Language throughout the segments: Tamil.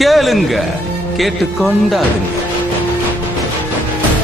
கேளுங்க கேட்டு கொண்டாடுங்க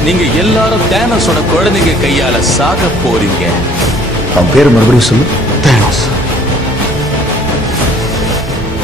நீங்க எல்லாரும் தேனஸோட குழந்தைங்க கையால சாக போறீங்க. அவன் பேர் மறுபடியும் சொல்லு. தேனஸ்.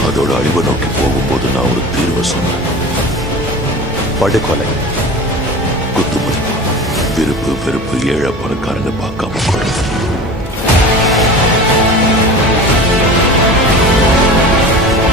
அதோட அழிவை நோக்கி போகும்போது நான் ஒரு தீர்வை சொன்னேன். படுகொலை குத்துமதிப்பு விருப்பு வெறுப்பு ஏழை பணக்காரங்க பார்க்காம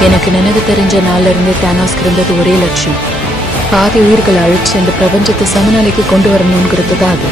எனக்கு நினைவு தெரிஞ்ச நாள்ல இருந்து தானாஸ்க்கு இருந்தது ஒரே லட்சியம். பாதி உயிர்களை அழிச்சு இந்த பிரபஞ்சத்தை சமநிலைக்கு கொண்டு வரணுங்கிறது தான் அது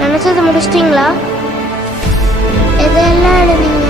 நினைச்சது முடிச்சிட்டீங்களா? எதெல்லாம் எழுதிங்க?